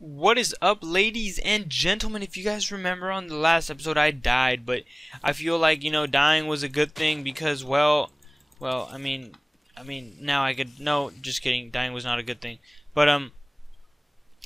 What is up, ladies and gentlemen? If you guys remember on the last episode, I died, but I feel like, you know, dying was a good thing because, well, well, I mean, I mean, now I could, no, just kidding, dying was not a good thing. But, um,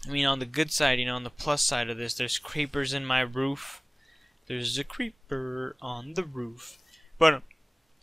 I mean, on the good side, you know, on the plus side of this, there's creepers in my roof. There's a creeper on the roof. But, um,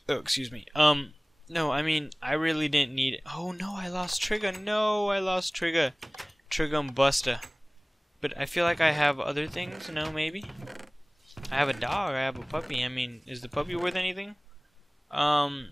oh, excuse me. Um, no, I mean, I really didn't need it. Oh, no, I lost Trigger. No, I lost Trigger. Trigum Buster. But I feel like I have other things. No, maybe. I have a dog. I have a puppy. I mean, is the puppy worth anything? Um.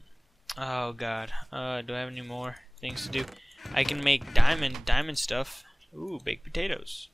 Oh God. Uh, do I have any more things to do? I can make diamond diamond stuff. Ooh, baked potatoes.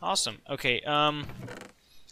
Awesome. Okay. Um.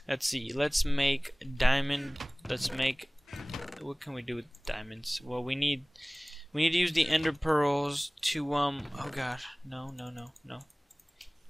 Let's see. Let's make diamond. Let's make. What can we do with diamonds? Well, we need we need to use the ender pearls to, um, oh god, no, no, no, no.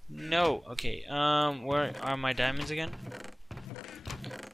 No, okay, um, where are my diamonds again?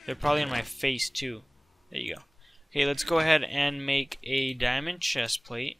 They're probably in my face, too. There you go. Okay, let's go ahead and make a diamond chest plate.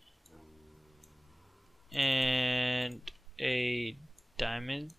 And a diamond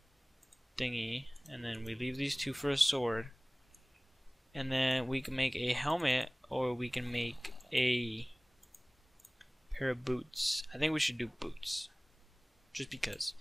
thingy. And then we leave these two for a sword. And then we can make a helmet, or we can make a pair of boots. I think we should do boots. Just because.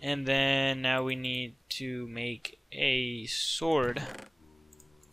And then now we need to make a sword.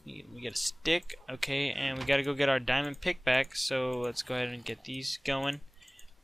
We get a stick, okay, and we gotta go get our diamond pick back, so let's go ahead and get these going.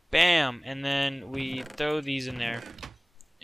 Bam! And then we throw these in there.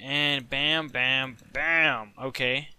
And bam, bam, bam! Okay.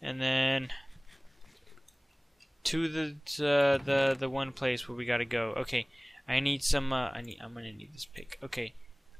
And then to the uh, the the one place where we gotta go. Okay, I need some, uh, I need, I'm gonna need this pick. Okay.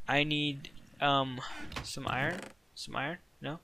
I need, um, some iron? Some iron? No?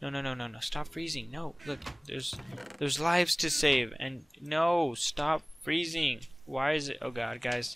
No, no, no, no, no. Stop freezing. No, look, there's, there's lives to save. And, no, stop freezing. Why is it, oh god, guys.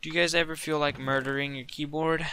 Do you guys ever feel like murdering your keyboard?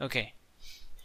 Okay.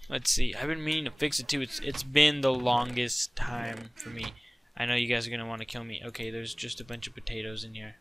Let's see. I've been meaning to fix it too. It's it's been the longest time for me. I know you guys are gonna want to kill me. Okay, there's just a bunch of potatoes in here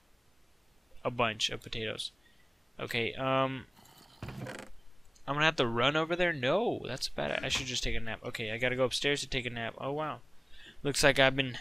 a bunch of potatoes. Okay, um... I'm gonna have to run over there? No, that's bad. I should just take a nap. Okay, I gotta go upstairs to take a nap. Oh, wow. Looks like I've been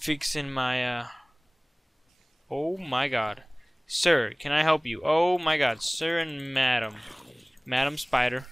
fixing my, uh... Oh, my God. Sir, can I help you? Oh, my God. Sir and Madam. Madam Spider.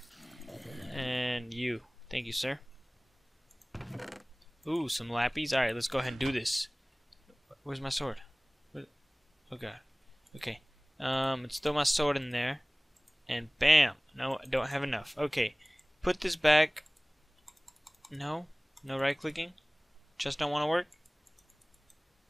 And you. Thank you, sir. Ooh, some lappies. Alright, let's go ahead and do this. Where's my sword? Oh, God. Okay. Um, let's throw my sword in there. And bam! No, I don't have enough. Okay. Put this back. No? No right clicking? Just don't want to work?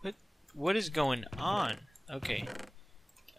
What what is going on? Okay.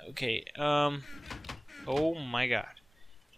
Okay, um Oh my god.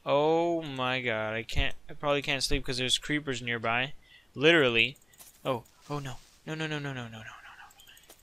Oh my god. I can't I probably can't sleep because there's creepers nearby. Literally. Oh, oh no. No no no no no no no.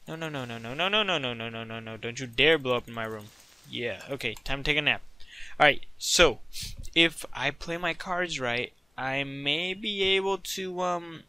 No, no, no, no, no, no, no, no, no, no, no, no, no. Don't you dare blow up in my room. Yeah, okay, time to take a nap. Alright, so, if I play my cards right, I may be able to, um,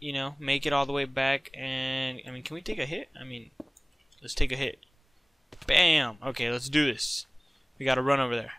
you know, make it all the way back, and, I mean, can we take a hit? I mean, let's take a hit. Bam! Okay, let's do this. We gotta run over there.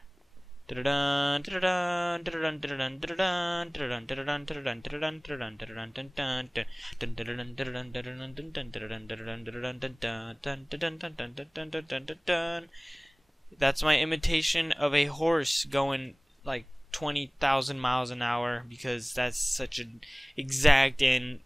That's my imitation of a horse going like 20,000 miles an hour because that's such an exact and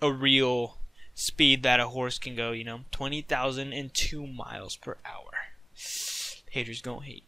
a real speed that a horse can go, you know, 20,002 miles per hour. Haters gonna hate.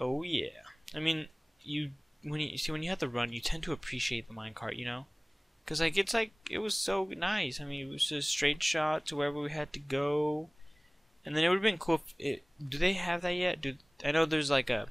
Oh yeah. I mean, you when you see when you have to run, you tend to appreciate the minecart, you know, because like it's like it was so nice. I mean, it was a straight shot to wherever we had to go, and then it would have been cool. If it, do they have that yet? Do I know there's like a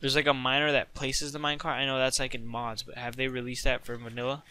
there's like a miner that places the minecart. I know that's like in mods, but have they released that for vanilla?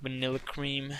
Vanilla cream,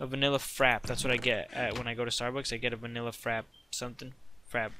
a vanilla frap. That's what I get at, when I go to Starbucks. I get a vanilla frap something frap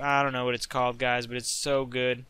I don't know what it's called, guys, but it's so good.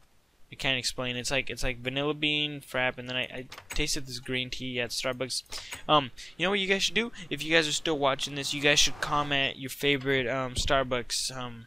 I can't explain. It's like it's like vanilla bean frap, and then I, I tasted this green tea at Starbucks. Um, you know what you guys should do? If you guys are still watching this, you guys should comment your favorite um Starbucks um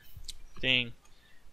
thing,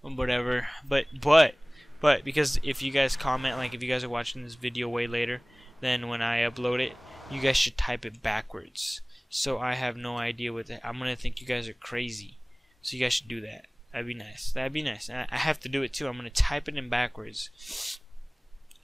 whatever. But but But because if you guys comment, like if you guys are watching this video way later, then when I upload it, you guys should type it backwards. So I have no idea what that. I'm gonna think you guys are crazy. So you guys should do that. That'd be nice. That'd be nice. I have to do it too. I'm gonna type it in backwards.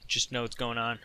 Just know what's going on.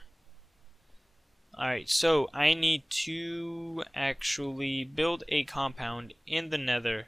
Alright, so I need to actually build a compound in the nether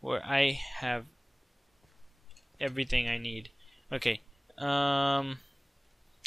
where I have everything I need. Okay, um,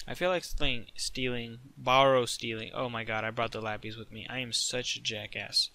I feel like stealing, stealing, borrow stealing. Oh my god, I brought the lapis with me. I am such a jackass.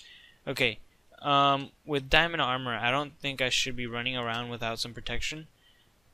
Okay, um, with diamond armor, I don't think I should be running around without some protection.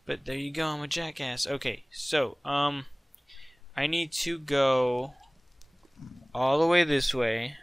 But there you go, I'm a jackass. Okay, so, um, I need to go all the way this way.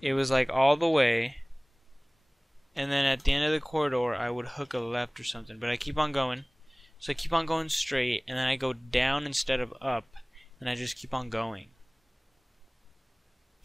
It was like all the way. And then at the end of the corridor, I would hook a left or something. But I keep on going. So I keep on going straight, and then I go down instead of up, and I just keep on going.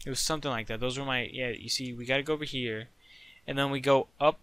It was something like that. Those were my, yeah, you see, we gotta go over here, and then we go up,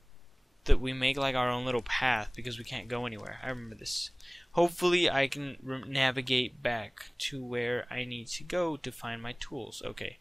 that we make like our own little path, because we can't go anywhere. I remember this. Hopefully I can navigate back to where I need to go to find my tools. Okay.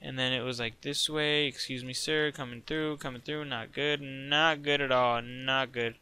And then it was like this way, excuse me sir, coming through, coming through, not good, not good at all, not good.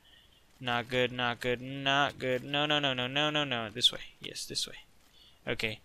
Not good, not good, not good. No, no, no, no, no, no, no. This way. Yes, this way. Okay.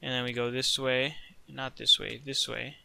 And then we go this way. Not this way. This way.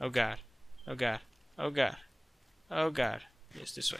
Oh, God. Oh, God. Oh, God. Oh, God. Yes, this way.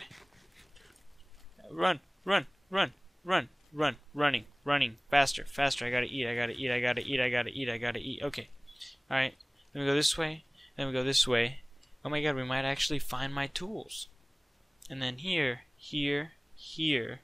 Run, run, run, run, run, running, running. Faster, faster. I gotta eat, I gotta eat, I gotta eat, I gotta eat, I gotta eat. Okay. Alright. Then we go this way. Then we go this way. Oh, my God. We might actually find my tools. And then here, here, here,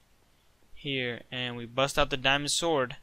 here, and we bust out the diamond sword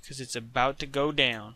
because it's about to go down.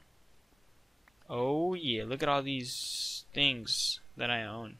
Oh yeah, look at all these things that I own.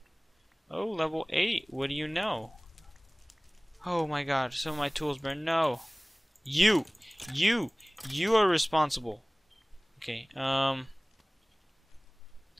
Oh, level 8, what do you know? Oh my god, some of my tools burn. No! You! You! You are responsible. Okay, um...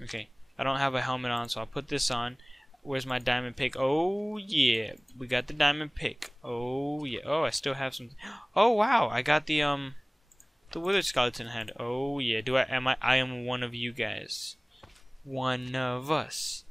Okay, I don't have a helmet on, so I'll put this on. Where's my diamond pick? Oh, yeah. We got the diamond pick. Oh, yeah. Oh, I still have some. Oh, wow. I got the, um, the withered skeleton head. Oh, yeah. Do I, am I, I am one of you guys. One of us.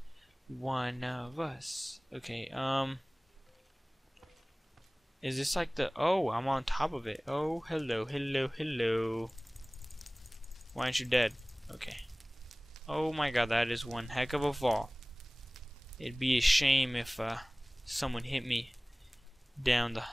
One of us. Okay, um. Is this like the, oh, I'm on top of it. Oh, hello, hello, hello. Why aren't you dead? Okay. Oh my god, that is one heck of a fall. It'd be a shame if uh, someone hit me down the.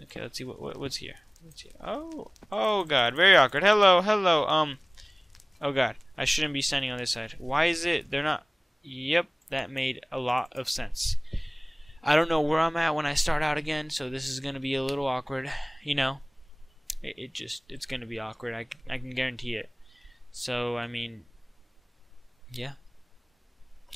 Okay, let's see what, what what's here. What's here. Oh, oh God, very awkward. Hello, hello. Um, oh God, I shouldn't be standing on this side. Why is it they're not? Yep, that made a lot of sense. I don't know where I'm at when I start out again, so this is gonna be a little awkward. You know, it, it just it's gonna be awkward. I I can guarantee it. So I mean, yeah.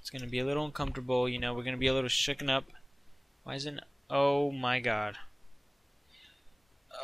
It's to be a little uncomfortable, you know, we're to be a little shooken up. Why isn't... Oh my god.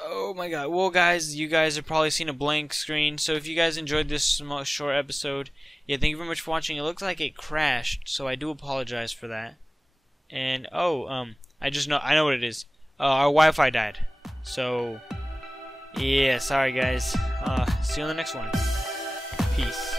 Oh my god. Well, guys, you guys have probably seen a blank screen. So if you guys enjoyed this small, short episode, yeah, thank you very much for watching. It looks like it crashed, so I do apologize for that. And, oh, um, I just know, I know what it is. Uh, our Wi-Fi died. So, yeah, sorry guys. Uh, see you on the next one. Peace.